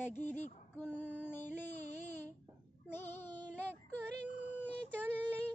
നീലഗിരിക്കുന്നിലേ നീലക്കുറിഞ്ഞു ചൊല്ലി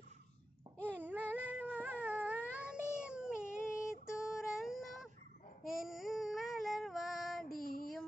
എൻ മലർവാടിയും മിഴി തുറന്നു. എൻ മലർവാടിയും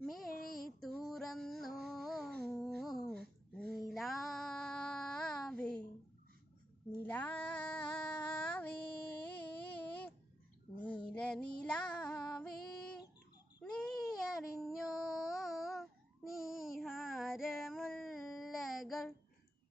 മിഴി തുറന്നു. നിലാവേ നിലാവേ നീല നിലാവേ നീ അറിഞ്ഞോ നീഹാരമുല്ലകൾ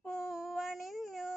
പൂവണിഞ്ഞു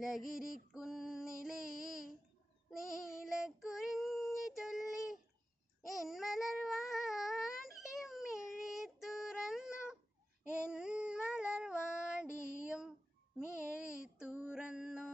നീലഗിരിക്കുന്നിലേ നീലക്കുറിഞ്ഞു ചൊല്ലി എൻ മലർവാടിയും മിഴി തുറന്നു. എൻ മലർവാടിയും മിഴി തുറന്നു.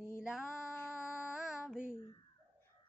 നിലാവേ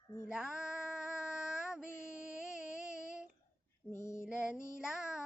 നിലാവേ നീല നിലാവേ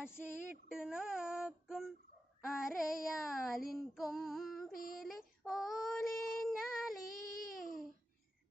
മഷിയിട്ട് നോക്കും അരയാലിൻ കൊമ്പിലെ ഓലേഞ്ഞാലി.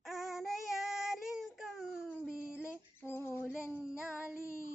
അരയാലിൻ കൊമ്പിലെ ഓലഞ്ഞാലി.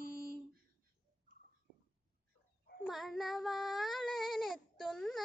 മണവാളനെത്തുന്ന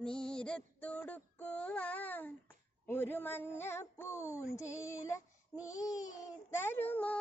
നീരത്തുടുക്കുവാൻ ഒരു മഞ്ഞ പൂഞ്ചയില നീ തരുമോ?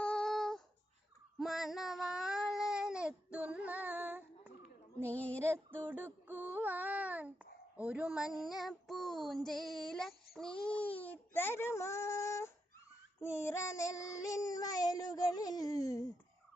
മണവാളനെത്തുന്ന നേരത്തുടുക്കുവാൻ ഒരു മഞ്ഞ പൂഞ്ചേല നീ തരുമോ? നിറനെല്ലിൻ വയലുകളിൽ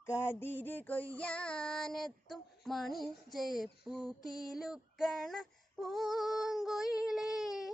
കതിര് കൊയ്യാനെത്തും മണിച്ചേപ്പു കിലുക്കണ പൂങ്കുയിലേ.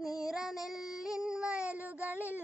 നിറനെല്ലിൻ വയലുകളിൽ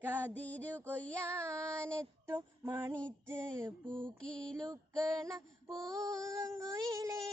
കതിരു കൊയ്യാനെത്തും മണിച്ച് പൂക്കിലുക്കണ പൂങ്കുയിലേ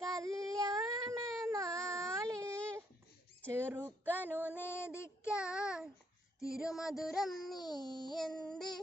കല്യാണ നാളിൽ ചെറുക്കനു നേദിക്കാൻ തിരുമധുരം നീ എന്തി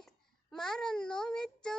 മറന്നു വെച്ചു?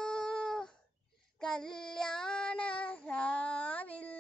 കല്യാണ രാവിൽ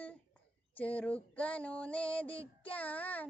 ചെറുക്കനു നേദിക്കാൻ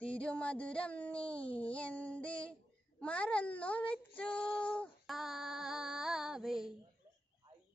തിരുമധുരം നീ എന്തി മറന്നു വെച്ചു. ആവേ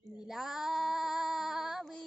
നിലാവേ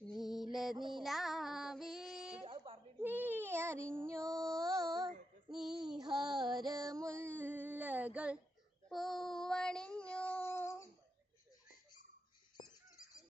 നീല നിലാവേ നീ അറിഞ്ഞോ